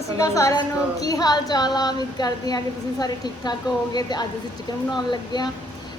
ਤੁਸੀਂ ਸ਼੍ਰੀ ਸਾਰਿਆਂ ਨੂੰ ਕੀ ਹਾਲ ਚਾਲ ਆ? ਉਮੀਦ ਕਰਦੀ ਹਾਂ ਕਿ ਤੁਸੀਂ ਸਾਰੇ ਠੀਕ ਠਾਕ ਹੋਵੋਗੇ ਤੇ ਅੱਜ ਅਸੀਂ ਚਿਕਨ ਬਣਾਉਣ ਲੱਗੇ ਹਾਂ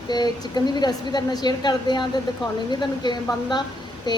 ਤੇ ਚਿਕਨ ਦੀ ਵੀ ਰੈਸਪੀ ਤੁਹਾਡੇ ਨਾਲ ਸ਼ੇਅਰ ਕਰਦੇ ਹਾਂ ਤੇ ਦਿਖਾਉਣੀ ਵੀ ਤੁਹਾਨੂੰ ਕਿਵੇਂ ਬਣਦਾ ਤੇ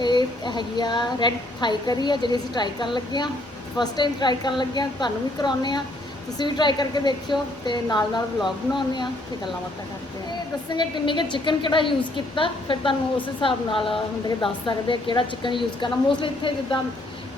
ਇਹ ਹੈਗੀ ਆ ਰੈੱਡ ਥਾਈ ਕਰੀ ਆ ਜਿਹੜੀ ਅਸੀਂ ਟਰਾਈ ਕਰਨ ਲੱਗੇ ਹਾਂ। ਫਸਟ ਟਾਈਮ ਟਰਾਈ ਕਰਨ ਲੱਗੇ ਹਾਂ, ਤੁਹਾਨੂੰ ਵੀ ਕਰਾਉਨੇ ਆ ਤੁਸੀਂ ਵੀ ਟਰਾਈ ਕਰਕੇ ਦੇਖਿਓ ਤੇ ਨਾਲ ਨਾਲ ਵਲੌਗ ਬਣਾਉਂਦੇ ਆ ਤੇ ਗੱਲਾਂ ਬਾਤਾਂ ਕਰਦੇ ਆ ਇਹ ਦੱਸਾਂਗੇ ਕਿੰਨੇ ਕੇ ਚਿਕਨ ਕਿਹੜਾ ਯੂਜ਼ ਕੀਤਾ, ਫਿਰ ਤੁਹਾਨੂੰ ਉਸ ਹਿਸਾਬ ਨਾਲ ਹੁੰਦੇ ਕਿ ਦੱਸ ਸਕਦੇ ਆ ਕਿਹੜਾ ਚਿਕਨ ਯੂਜ਼ ਕਰਨਾ। ਮੋਸਟਲੀ ਇੱਥੇ ਜਿੱਦਾਂ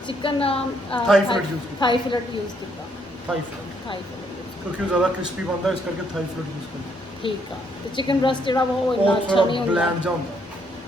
ਚਿਕਨ Thai fillet use ਕੀਤਾ। ਥਾਈ ਫਿਲਟ ਯੂਜ਼ ਕੀਤਾ ਥਾਈ ਫਲਟ ਥਾਈ ਫਿਲਟ ਕਿਉਂਕਿ ਉਹ ਜ਼ਿਆਦਾ ਕ੍ਰਿਸਪੀ ਬਣਦਾ ਇਸ ਕਰਕੇ ਥਾਈ ਫਲਟ ਯੂਜ਼ ਕਰਦੇ ਠੀਕ ਆ ਤੇ ਚਿਕਨ ਬ੍ਰਸਟ ਜਿਹੜਾ ਵਾ ਉਹ ਇੰਨਾ ਉਹ ਅੱਛਾ ਥੋੜਾ ਨਹੀਂ ਹੁੰਦਾ ਬਲੈਂਡ ਹੁੰਦਾ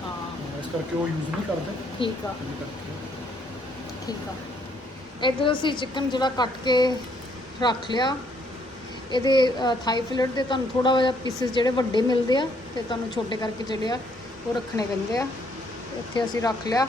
ਹਾਂ ਇਸ ਕਰਕੇ ਉਹ ਯੂਜ਼ ਨਹੀਂ ਕਰਦੇ ਠੀਕ ਆ ਕਰਕੇ ਠੀਕ ਆ ਇੱਧਰ ਅਸੀਂ ਚਿਕਨ ਜਿਹੜਾ ਕੱਟ ਕੇ ਰੱਖ ਲਿਆ ਇਹਦੇ ਥਾਈ ਫਿਲਟ ਦੇ ਤੁਹਾਨੂੰ ਥੋੜਾ ਜਿਹਾ ਪੀਸਸ ਜਿਹੜੇ ਵੱਡੇ ਮਿਲਦੇ ਆ ਤੇ ਤੁਹਾਨੂੰ ਛੋਟੇ ਕਰਕੇ ਜਿਹੜੇ ਆ ਉਹ ਰੱਖਣੇ ਪੈਂਦੇ ਆ ਇੱਥੇ ਅਸੀਂ ਰੱਖ ਲਿਆ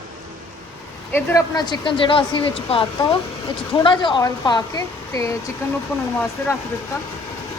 ਇੱਧਰ ਆਪਣਾ ਚਿਕਨ ਜਿਹੜਾ ਅਸੀਂ ਵਿੱਚ ਪਾਤਾ ਇਹ 'ਚ ਥੋੜਾ ਜਿਹਾ ਆਇਲ ਪਾ ਕੇ ਤੇ ਚਿਕਨ ਨੂੰ ਭੁੰਨਣ ਵਾਸਤੇ ਰੱਖ ਦਿੱਤਾ।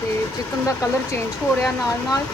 ਤੇ ਚਿਕਨ ਦਾ ਕਲਰ ਚੇਂਜ ਹੋ ਰਿਹਾ ਨਾਲ ਨਾਲ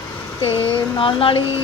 ਤੇ ਨਾਲ ਨਾਲ ਹੀ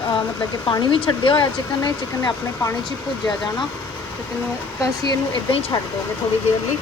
ਮਤਲਬ ਕਿ ਪਾਣੀ ਵੀ ਛੱਡਿਆ ਹੋਇਆ ਚਿਕਨ ਨੇ। ਚਿਕਨ ਨੇ ਆਪਣੇ ਪਾਣੀ 'ਚ ਹੀ ਭੁੱਜਿਆ ਜਾਣਾ। ਤੇ ਤੈਨੂੰ, ਤਾਂ ਅਸੀਂ ਇਹਨੂੰ ਇਦਾਂ ਹੀ ਛੱਡ ਦੋਗੇ ਥੋੜੀ ਦੇਰ ਲਈ।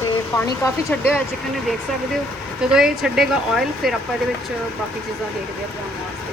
ਤੇ ਪਾਣੀ ਕਾਫੀ ਛੱਡਿਆ ਹੋਇਆ ਚਿਕਨ ਨੇ, ਦੇਖ ਸਕਦੇ ਹੋ। ਜਦੋਂ ਇਹ ਛੱਡੇਗਾ ਆਇਲ ਫਿਰ ਆਪਾਂ ਇਹਦੇ ਵਿੱਚ ਬਾਕੀ ਚੀਜ਼ਾਂ ਦੇਖਦੇ ਹਾਂ ਬਣਾਉਣ ਵਾਸਤੇ।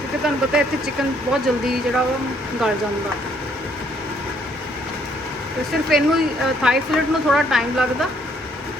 ਕਿਉਂਕਿ ਤੁਹਾਨੂੰ ਪਤਾ ਇੱਥੇ ਚਿਕਨ ਬਹੁਤ ਜਲਦੀ ਜਿਹੜਾ ਉਹ ਗਲ ਜਾਂਦਾ। ਤੇ ਸਿਰਫ ਇਹਨੂੰ ਥਾਈ ਫਿਲਟ ਨੂੰ ਥੋੜਾ ਟਾਈਮ ਲੱਗਦਾ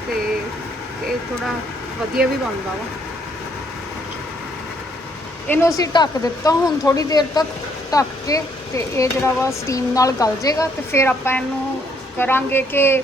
ਤੇ ਇਹ ਥੋੜਾ ਵਧੀਆ ਵੀ ਬਣਦਾ ਵਾ। ਇਹਨੂੰ ਅਸੀਂ ਢੱਕ ਦਿੱਤਾ, ਹੁਣ ਥੋੜੀ ਦੇਰ ਤੱਕ ਢੱਕ ਕੇ ਤੇ ਇਹ ਜਿਹੜਾ ਵਾ ਸਟੀਮ ਨਾਲ ਗਲ ਜਾਏਗਾ ਤੇ ਫਿਰ ਆਪਾਂ ਇਹਨੂੰ ਕਰਾਂਗੇ ਕਿ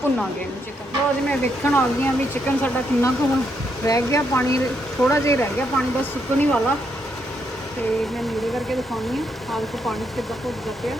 ਭੁੰਨਾਂਗੇ ਇਹਨੂੰ ਚਿਕਨ ਲੋ ਅੱਜ ਮੈਂ ਵੇਖਣ ਆ ਗਈ ਹਾਂ ਵੀ ਚਿਕਨ ਸਾਡਾ ਕਿੰਨਾ ਕੁ ਹੁਣ ਰਹਿ ਗਿਆ, ਪਾਣੀ ਥੋੜਾ ਜਿਹਾ ਰਹਿ ਗਿਆ, ਪਾਣੀ ਬਸ ਸੁੱਕਣ ਹੀ ਵਾਲਾ। ਤੇ ਮੈਂ ਨੇੜੇ ਕਰਕੇ ਦਿਖਾਉਣੀ ਹਾਂ ਹਾਲ ਦੇਖੋ ਪਾਣੀ ਕਿੱਦਾਂ ਭੁੱਜਦਾ ਪਿਆ।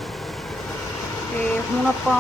ਤੇ ਹੁਣ ਆਪਾਂ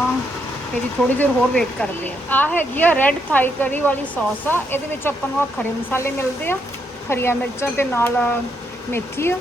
ਇਹਦੀ ਥੋੜੀ ਦੇਰ ਹੋਰ ਵੇਟ ਕਰਦੇ ਆ ਆ ਹੈਗੀ ਆ ਰੈੱਡ ਥਾਈ ਕਰੀ ਵਾਲੀ ਸੌਸ ਆ। ਇਹਦੇ ਵਿੱਚ ਆਪਾਂ ਨੂੰ ਆ ਖੜੇ ਮਸਾਲੇ ਮਿਲਦੇ ਆ, ਹਰੀਆਂ ਮਿਰਚਾਂ ਤੇ ਨਾਲ ਮੇਥੀ ਆ,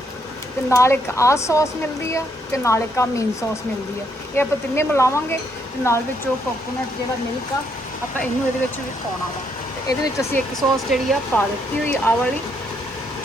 ਤੇ ਨਾਲ ਇੱਕ ਆ ਸੌਸ ਮਿਲਦੀ ਆ, ਤੇ ਨਾਲ ਇੱਕ ਆ ਮੀਨ ਸੌਸ ਮਿਲਦੀ ਆ। ਇਹ ਆਪਾਂ ਤਿੰਨੇ ਮਿਲਾਵਾਂਗੇ, ਤੇ ਨਾਲ ਵਿੱਚ ਉਹ ਕੋਕੋਨਟ ਜਿਹੜਾ ਮਿਲਕ ਆ, ਆਪਾਂ ਇਹਨੂੰ ਇਹਦੇ ਵਿੱਚ ਵੀ ਪਾਉਣਾ ਵਾ। ਤੇ ਇਹਦੇ ਵਿੱਚ ਅਸੀਂ ਇੱਕ ਸੌਸ ਜਿਹੜੀ ਆ ਪਾ ਦਿੱਤੀ ਹੋਈ ਆ ਵਾਲੀ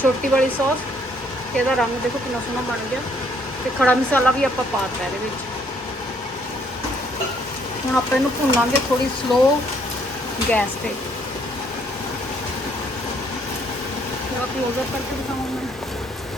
ਛੋਟੀ ਵਾਲੀ ਸੌਸ ਇਹਦਾ ਰੰਗ ਦੇਖੋ ਕਿੰਨਾ ਸੋਹਣਾ ਬਣ ਗਿਆ। ਤੇ ਖੜਾ ਮਸਾਲਾ ਵੀ ਆਪਾਂ ਪਾਤਾ ਇਹਦੇ ਵਿੱਚ। ਹੁਣ ਆਪਾਂ ਇਹਨੂੰ ਭੁੰਨਾਂਗੇ ਥੋੜੀ ਸਲੋ ਗੈਸ ਤੇ। ਥੋੜਾ ਕਲੋਜ਼ਰ ਕਰਕੇ ਦਿਖਾਵਾਂ ਮੈਂ।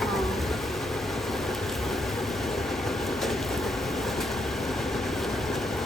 ਹਾਂ।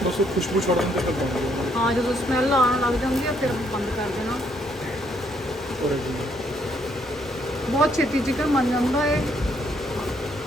ਬਸ ਖੁਸ਼ਬੂ ਛੋੜਨ ਤੇ ਕਰਦਾ ਹਾਂ ਜਦੋਂ ਸਮੈਲ ਆਉਣ ਲੱਗ ਜਾਂਦੀ ਆ ਫਿਰ ਬੰਦ ਕਰ ਦੇਣਾ। ਬਹੁਤ ਛੇਤੀ ਚਿਕਨ ਬਣ ਜਾਂਦਾ ਹੈ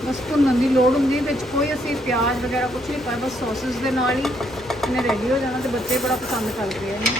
ਬਸ ਭੁੰਨਣ ਦੀ ਲੋੜ ਹੁੰਦੀ ਹੈ ਵਿੱਚ ਕੋਈ ਅਸੀਂ ਪਿਆਜ਼ ਵਗੈਰਾ ਕੁਝ ਨਹੀਂ ਪਾਇਆ ਬਸ ਸੌਸਸ ਦੇ ਨਾਲ ਹੀ ਇਹਨੇ ਰੈਡੀ ਹੋ ਜਾਣਾ ਤੇ ਬੱਚੇ ਬੜਾ ਪਸੰਦ ਕਰਦੇ ਆ। ਇਹਨੂੰ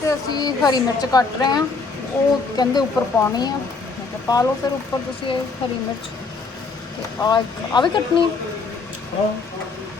ਤੇ ਅਸੀਂ ਹਰੀ ਮਿਰਚ ਕੱਟ ਰਹੇ ਹਾਂ ਉਹ ਕਹਿੰਦੇ ਉੱਪਰ ਪਾਉਣੀ ਆ। ਮੈਂ ਕਿਹਾ ਪਾ ਲਓ ਫਿਰ ਉੱਪਰ ਤੁਸੀਂ ਇਹ ਹਰੀ ਮਿਰਚ। ਤੇ ਆ ਆ ਵੀ ਕੱਟਣੀ ਹੈ? ਹਾਂ।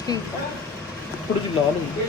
ਠੀਕ ਆ। ਥੋੜੀ ਜਿਹੀ ਲਾਲ ਹੋਈ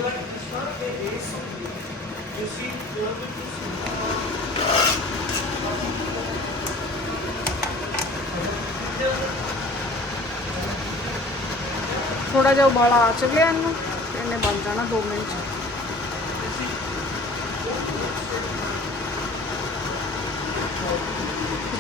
ਥੋੜਾ ਜਿਹਾ ਉਬਾਲਾ ਆ ਚੱਲਿਆ ਇਹਨੂੰ ਤੇ ਇਹਨੇ ਬਣ ਜਾਣਾ 2 ਮਿੰਟ 'ਚ।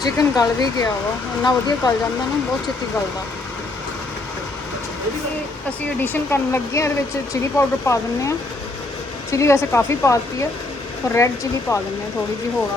ਚਿਕਨ ਗਲ ਵੀ ਗਿਆ ਵਾ, ਇੰਨਾ ਵਧੀਆ ਗਲ ਜਾਂਦਾ ਨਾ, ਬਹੁਤ ਛੇਤੀ ਗਲਦਾ। ਇਹ ਅਸੀਂ ਐਡੀਸ਼ਨ ਕਰਨ ਲੱਗੇ ਹਾਂ, ਇਹਦੇ ਵਿੱਚ ਚਿਲੀ ਪਾਊਡਰ ਪਾ ਦਿੰਨੇ ਆ ਚਿਲੀ ਵੈਸੇ ਕਾਫੀ ਪਾਤੀ ਹੈ, ਪਰ ਰੈੱਡ ਚਿਲੀ ਪਾ ਦਿੰਨੇ ਆ ਥੋੜੀ ਜਿਹੀ ਹੋਰ।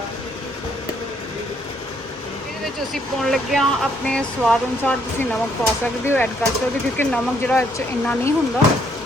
ਵਿੱਚ ਅਸੀਂ ਪਾਉਣ ਲੱਗੇ ਹਾਂ ਆਪਣੇ ਸਵਾਦ ਅਨੁਸਾਰ ਤੁਸੀਂ ਨਮਕ ਪਾ ਸਕਦੇ ਹੋ ਐਡ ਕਰ ਸਕਦੇ ਹੋ ਕਿਉਂਕਿ ਨਮਕ ਜਿਹੜਾ ਇਹ 'ਚ ਇੰਨਾ ਨਹੀਂ ਹੁੰਦਾ।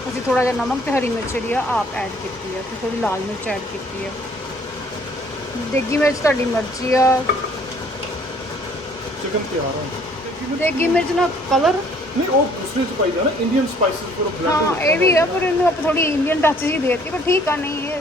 ਅਸੀਂ ਥੋੜਾ ਜਿਹਾ ਨਮਕ ਤੇ ਹਰੀ ਮਿਰਚ ਜਿਹੜੀ ਆ ਆਪ ਐਡ ਕੀਤੀ ਹੈ ਤੇ ਥੋੜੀ ਲਾਲ ਮਿਰਚ ਐਡ ਕੀਤੀ ਹੈ ਦੇਗੀ ਮਿਰਚ ਤੁਹਾਡੀ ਮਰਜ਼ੀ ਆ। ਚਿਕਨ ਤਿਆਰ ਹੈ ਦੇਗੀ ਮਿਰਚ ਨਾਲ ਕਲਰ ਨਹੀਂ ਉਹ ਦੂਸਰੇ ਚ ਪਾਈ ਜਾਣਾ ਇੰਡੀਅਨ ਸਪਾਈਸਸ ਪੂਰਾ ਹਾਂ ਬਲੈਂਡ ਇਹ ਵੀ ਆ ਪਰ ਇਹਨੂੰ ਆਪਾਂ ਥੋੜੀ ਇੰਡੀਅਨ ਟੱਚ ਜੀ ਦੇ ਦਿੱਤੀ ਪਰ ਠੀਕ ਆ ਨਹੀਂ ਇਹ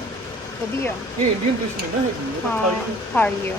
ਵਧੀਆ। ਇਹ ਇੰਡੀਅਨ ਡਿਸ਼ ਨਹੀਂ ਨਾ ਹੈਗੀ ਹਾਂ ਥਾਈ ਆ।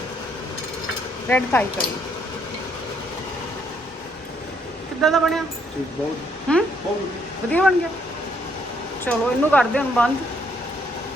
ਰੈਡ ਥਾਈ ਕਰੀ ਕਿੱਦਾਂ ਦਾ ਬਣਿਆ? ਬਹੁਤ ਹੂੰ? ਬਹੁਤ ਵਧੀਆ। ਵਧੀਆ ਬਣ ਗਿਆ? ਚਲੋ ਇਹਨੂੰ ਕਰਦੇ ਹੁਣ ਬੰਦ।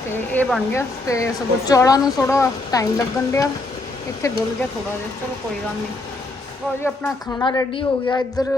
ਤੇ ਇਹ ਬਣ ਗਿਆ। ਤੇ ਸਗੋਂ ਚੌਲਾਂ ਨੂੰ ਥੋੜਾ ਟਾਈਮ ਲੱਗਣ ਡਿਆ। ਇੱਥੇ ਡੁੱਲ ਗਿਆ ਥੋੜਾ ਜਿਹਾ। ਚਲੋ ਕੋਈ ਗੱਲ ਨਹੀਂ। ਲਓ ਜੀ ਆਪਣਾ ਖਾਣਾ ਰੈਡੀ ਹੋ ਗਿਆ। ਇੱਧਰ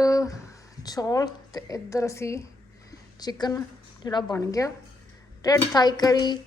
ਚੌਲ ਤੇ ਇੱਧਰ ਅਸੀਂ ਚਿਕਨ ਜਿਹੜਾ ਬਣ ਗਿਆ। ਰੈਡ ਥਾਈ ਕਰੀ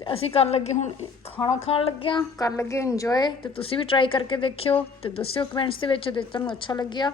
ਤੇ ਅਸੀਂ ਕਰਨ ਲੱਗੇ ਹੁਣ ਖਾਣਾ ਖਾਣ ਲੱਗਿਆ ਹਾਂ ਕਰਨ ਲੱਗੇ ਇੰਜੋਏ ਤੇ ਤੁਸੀਂ ਵੀ ਟਰਾਈ ਕਰਕੇ ਦੇਖਿਓ ਤੇ ਦੱਸਿਓ ਕਮੈਂਟਸ ਦੇ ਵਿੱਚ ਜੇ ਤੁਹਾਨੂੰ ਅੱਛਾ ਲੱਗਿਆ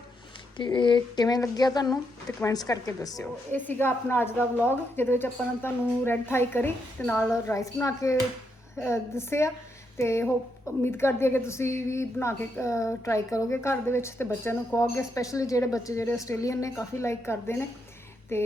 ਕਿ ਇਹ ਕਿਵੇਂ ਲੱਗਿਆ ਤੁਹਾਨੂੰ ਤੇ ਕਮੈਂਟਸ ਕਰਕੇ ਦੱਸਿਓ। ਇਹ ਸੀਗਾ ਆਪਣਾ ਅੱਜ ਦਾ ਵਲੌਗ ਜਿਹਦੇ ਵਿੱਚ ਆਪਾਂ ਨੇ ਤੁਹਾਨੂੰ ਰੈੱਡ ਥਾਈ ਕਰੀ ਤੇ ਨਾਲ ਰਾਈਸ ਬਣਾ ਕੇ ਦੱਸਿਆ ਤੇ ਹੋਪ ਉਮੀਦ ਕਰਦੀ ਹਾਂ ਕਿ ਤੁਸੀਂ ਵੀ ਬਣਾ ਕੇ ਟਰਾਈ ਕਰੋਗੇ ਘਰ ਦੇ ਵਿੱਚ ਤੇ ਬੱਚਿਆਂ ਨੂੰ ਖਵਾਓਗੇ ਸਪੈਸ਼ਲੀ ਜਿਹੜੇ ਬੱਚੇ ਜਿਹੜੇ ਆਸਟ੍ਰੇਲੀਅਨ ਨੇ, ਕਾਫੀ ਲਾਈਕ ਕਰਦੇ ਨੇ ਤੇ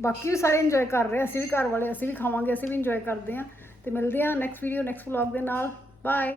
ਬਾਕੀ ਵੀ ਸਾਰੇ ਇੰਜੋਏ ਕਰ ਰਹੇ ਅਸੀਂ ਵੀ ਘਰ ਵਾਲੇ, ਅਸੀਂ ਵੀ ਖਾਵਾਂਗੇ, ਅਸੀਂ ਵੀ ਇੰਜੋਏ ਕਰਦੇ ਹਾਂ ਤੇ ਮਿਲਦੇ ਹਾਂ ਨੈਕਸਟ ਵੀਡੀਓ ਨੈਕਸਟ ਵਲੌਗ ਦੇ ਨਾਲ। ਬਾਏ